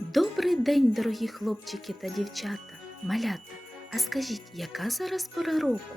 Добрий день, дорогі хлопчики та дівчата, малята. А скажіть, яка зараз пора року?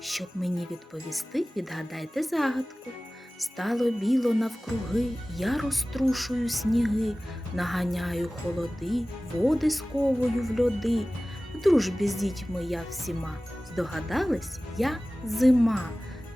Щоб мені відповісти, відгадайте загадку. Стало біло навкруги, я розтрушую сніги, наганяю холоди, води сковую в льоди. В дружбі з дітьми я всіма. Здогадались, я зима.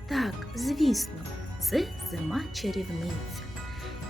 Так, звісно, це зима чарівниця.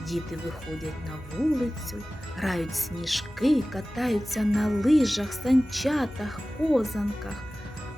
Діти виходять на вулицю, грають сніжки, катаються на лижах, санчатах, козанках.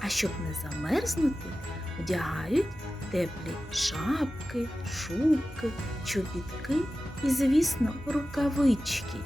А щоб не замерзнути, вдягають теплі шапки, шубки, чобітки і, звісно, рукавички.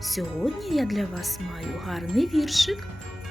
Сьогодні я для вас маю гарний віршик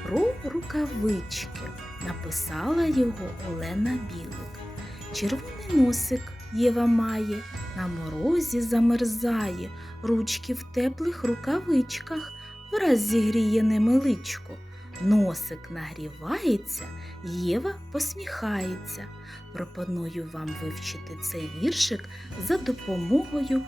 про рукавички. Написала його Олена Білик. Червоний носик Єва має, на морозі замерзає, ручки в теплих рукавичках, враз зігріє ними личко. Носик нагрівається, Єва посміхається. Пропоную вам вивчити цей віршик за допомогою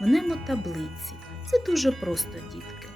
мнемотаблиці. Це дуже просто, дітки.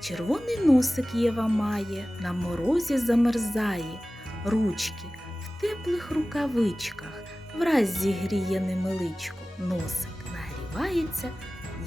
Червоний носик Єва має, на морозі замерзає, ручки в теплих рукавичках, враз зігріє немиличко, носик нагрівається,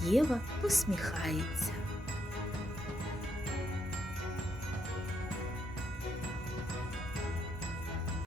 Єва посміхається.